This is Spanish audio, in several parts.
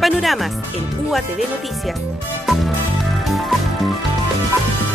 Panoramas en UATV Noticias.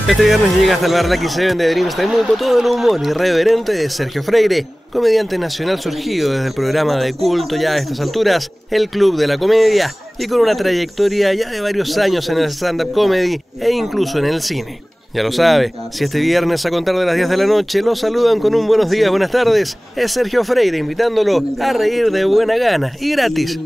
Este viernes llega hasta el bar Lucky Seven de Dreams Temuco todo el humor irreverente de Sergio Freire, comediante nacional surgido desde el programa de culto ya a estas alturas, el Club de la Comedia, y con una trayectoria ya de varios años en el stand-up comedy e incluso en el cine. Ya lo sabe, si este viernes a contar de las 10 de la noche lo saludan con un buenos días, buenas tardes, es Sergio Freire invitándolo a reír de buena gana y gratis,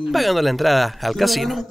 pagando la entrada al casino.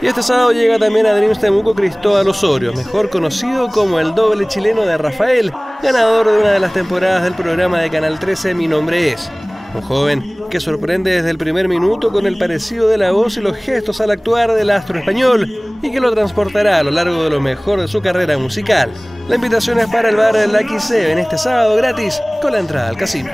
Y este sábado llega también a Dreams Temuco Cristóbal Osorio, mejor conocido como el doble chileno de Rafael, ganador de una de las temporadas del programa de Canal 13 Mi Nombre Es. Un joven que sorprende desde el primer minuto con el parecido de la voz y los gestos al actuar del astro español y que lo transportará a lo largo de lo mejor de su carrera musical. La invitación es para el bar Lucky en este sábado gratis con la entrada al casino.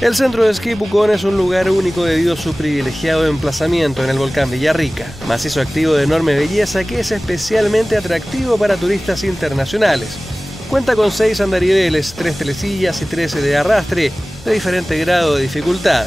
El centro de esquí Pucón es un lugar único debido a su privilegiado emplazamiento en el volcán Villarrica, macizo activo de enorme belleza que es especialmente atractivo para turistas internacionales. Cuenta con seis andariveles, tres telesillas y 13 de arrastre de diferente grado de dificultad.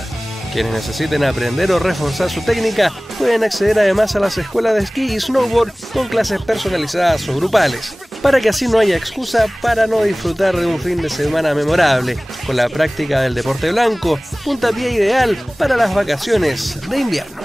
Quienes necesiten aprender o reforzar su técnica pueden acceder además a las escuelas de esquí y snowboard con clases personalizadas o grupales para que así no haya excusa para no disfrutar de un fin de semana memorable, con la práctica del deporte blanco, puntapié ideal para las vacaciones de invierno.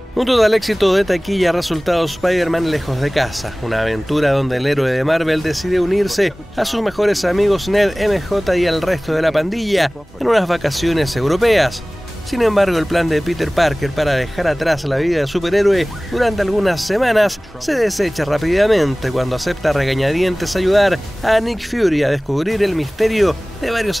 Un total éxito de taquilla ha resultado Spider-Man lejos de casa, una aventura donde el héroe de Marvel decide unirse a sus mejores amigos Ned, MJ y al resto de la pandilla en unas vacaciones europeas, sin embargo, el plan de Peter Parker para dejar atrás la vida de superhéroe durante algunas semanas se desecha rápidamente cuando acepta regañadientes ayudar a Nick Fury a descubrir el misterio de varios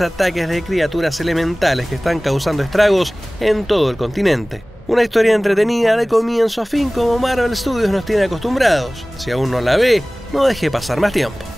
ataques de criaturas elementales que están causando estragos en todo el continente. Una historia entretenida de comienzo a fin como Marvel Studios nos tiene acostumbrados. Si aún no la ve, no deje pasar más tiempo.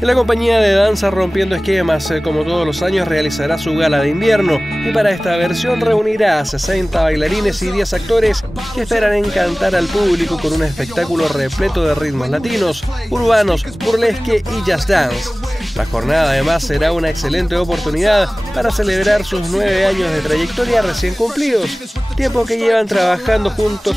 La compañía de danza Rompiendo Esquemas, eh, como todos los años, realizará su gala de invierno y para esta versión reunirá a 60 bailarines y 10 actores que esperan encantar al público con un espectáculo repleto de ritmos latinos, urbanos, burlesque y jazz dance. La jornada además será una excelente oportunidad para celebrar sus nueve años de trayectoria recién cumplidos, tiempo que llevan trabajando juntos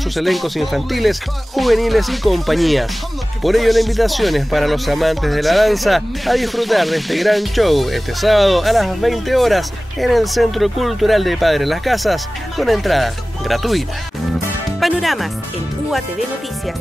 sus elencos infantiles, juveniles y compañías. Por ello la invitación es para los amantes de la danza a disfrutar de este gran show este sábado a las 20 horas en el Centro Cultural de Padre Las Casas con entrada gratuita. Panoramas en UATV Noticias.